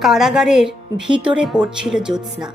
কারাগারের ভিতরে পড়ছিল জ্যোৎস্না।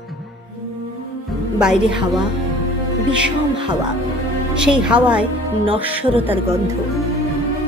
বাইরে হাওয়া, বিষম হাওয়া, সেই হাওয়ায় নশ্বরতার গন্ধ।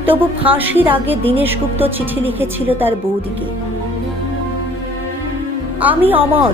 তবু ফাঁসির আগে দীনেশ গুপ্ত চিঠি লিখেছিল তার বৌদিকে। আমি অমর,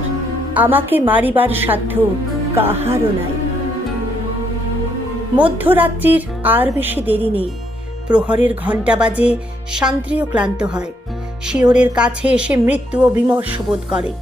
আমাকে মারিবার সাধ্য কাহারও নাই। মধ্যরাত্রির আর বেশি দেরি নেই। প্রহরের ঘণ্টা বাজে, শান্তিও ক্লান্ত হয়। শিওরের কাছে এসে মৃত্যু ও বিমর্ষ বোধ করে।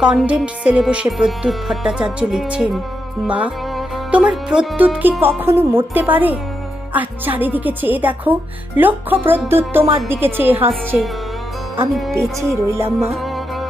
কন্ডেন্ট সেলে বসে প্রত্যুৎ ভট্টাচার্য লিখছেন, মা, তোমার প্রত্যুৎ কি কখনো মরতে পারে? আর চারিদিকে চেয়ে দেখো, লক্ষ প্রদ্যুৎ তোমার দিকে চেয়ে হাসছে। আমি বেঁচে রইলাম, মা,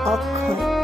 অক্ষয়।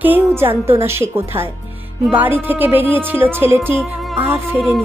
কেউ জানতো না সে কোথায়। বাড়ি থেকে বেরিয়েছিল ছেলেটি, আর ফেরেনি।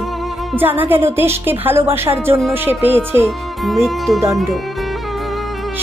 জানা গেল দেশকে ভালোবাসার জন্য সে পেয়েছে মৃত্যুদণ্ড।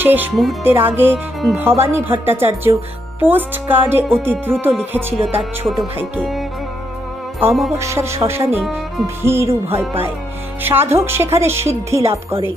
শেষ মুহূর্তের আগে ভবানী ভট্টাচার্য পোস্ট কার্ডে অতি দ্রুত লিখেছিল তার ছোট ভাইকে। অমাবস্যার শ্মশানে ভীরু ভয় পায়। সাধক সেখানে সিদ্ধি লাভ করে।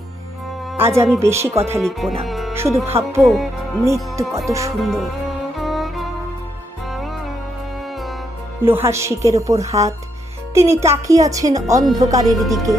আজ আমি বেশি কথা লিখব না, শুধু ভাববো মৃত্যু কত সুন্দর। লোহার শিকের ওপর হাত, তিনি তাকিয়ে আছেন অন্ধকারের দিকে।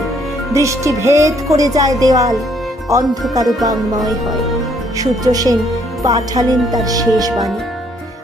দৃষ্টি ভেদ করে যায় দেওয়াল। অন্ধকার বাংময় হয়। সূর্য সেন পাঠালেন তার শেষ বাণী।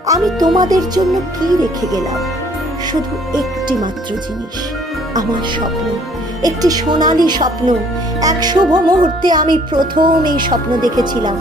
আমি তোমাদের জন্য কি রেখে গেলাম? শুধু একটি মাত্র জিনিস, আমার স্বপ্ন। একটি সোনালি স্বপ্ন। এক শুভ মুহূর্তে আমি প্রথম এই স্বপ্ন দেখেছিলাম।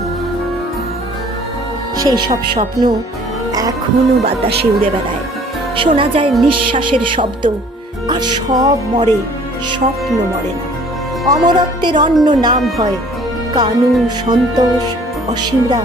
সেই সব স্বপ্ন এখনও বাতাসে উড়ে বেড়ায়। শোনা যায় নিঃশ্বাসের শব্দ, আর সব মরে, স্বপ্ন মরে না। অমরত্বের অন্য নাম হয় কানু, সন্তোষ, অসীমরা।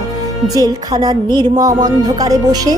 জেলখানার নির্মম অন্ধকারে বসে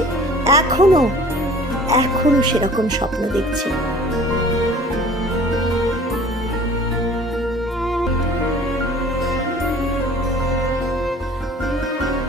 এখনও এখনও সেরকম স্বপ্ন দেখছি।